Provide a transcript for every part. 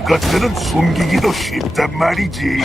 이것들은 숨기기도 쉽단 말이지.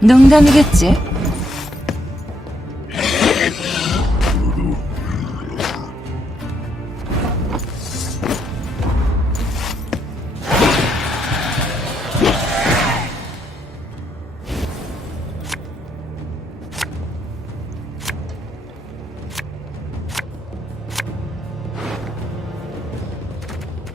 농담이겠지.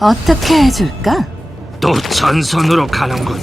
어떻게 해줄까? 또 전선으로 가는군.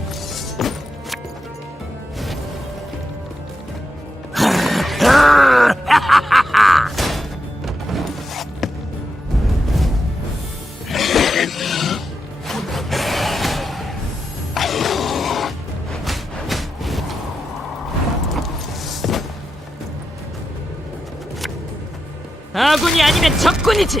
아군이 아니면 적군이지.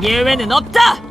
예외는 없다.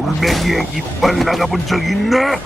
돌멩이에 이빨 나가본 적 있나?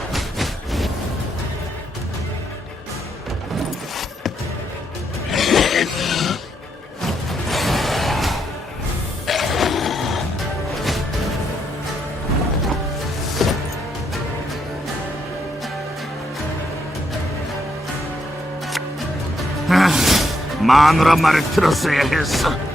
마누라 말을 들었어야 했어.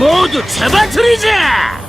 모두 잡아들이자!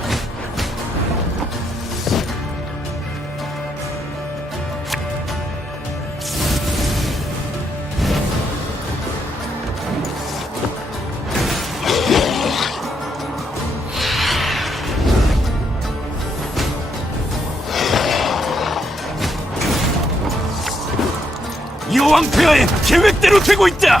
여왕 폐하의 계획대로 되고 있다.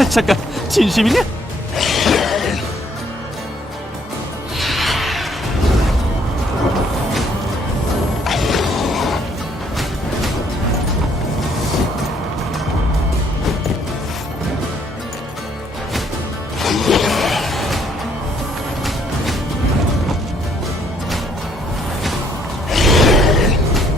잠깐 진심이냐?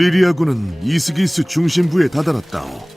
리리아군은 이스기스 중심부에 다다랐다오.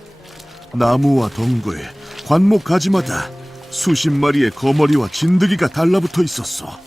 나무와 덩굴, 관목 가지마다 수십 마리의 거머리와 진드기가 달라붙어 있었어.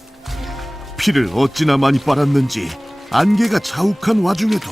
피를 어찌나 많이 빨았는지 안개가 자욱한 와중에도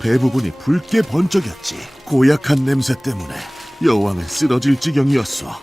배부분이 붉게 번쩍였지. 고약한 냄새 때문에 여왕은 쓰러질 지경이었어.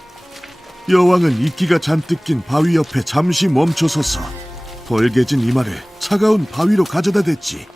여왕은 이끼가 잔뜩 낀 바위 옆에 잠시 멈춰서서 벌개진 이마를 차가운 바위로 가져다 댔지.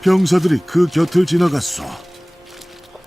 병사들이 그 곁을 지나갔어.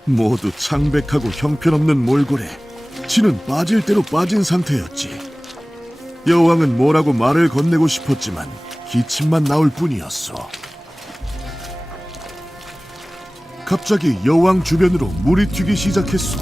모두 창백하고 형편없는 몰골에 치는 빠질 대로 빠진 상태였지. 여왕은 뭐라고 말을 건네고 싶었지만 기침만 나올 뿐이었어. 갑자기 여왕 주변으로 물이 튀기 시작했어.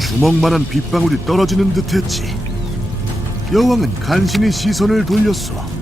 주먹만한 빗방울이 떨어지는 듯했지. 여왕은 간신히 시선을 돌렸어.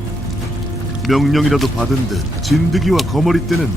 명령이라도 받은 듯 진드기와 거머리 떼는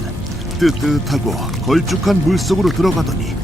뜨뜻하고 걸쭉한 물속으로 들어가더니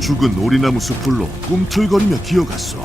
죽은 오리나무 숲을로 꿈틀거리며 기어갔어.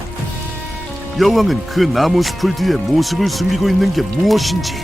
여왕은 그 나무 숲을 뒤에 모습을 숨기고 있는 게 무엇인지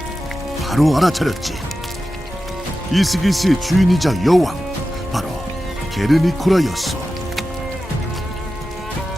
바로 알아차렸지. 이스기스의 주인이자 여왕, 바로 게르니코라였어.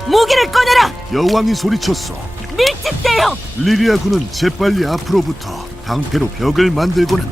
무기를 꺼내라! 여왕이 소리쳤어. 밀집대요! 리리아 군은 재빨리 앞으로부터 방패로 벽을 만들고는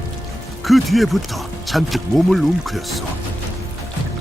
그 뒤에부터 잔뜩 몸을 웅크렸어.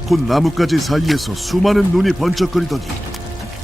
곧 나뭇가지 사이에서 수많은 눈이 번쩍거리더니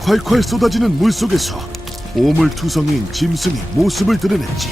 콸콸 쏟아지는 물속에서 오물투성이인 짐승이 모습을 드러냈지.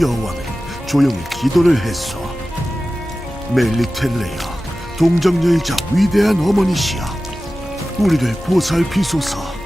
여왕은 조용히 기도를 했어. 멜리텔레여, 동정녀이자 위대한 어머니시여, 우리를 보살피소서.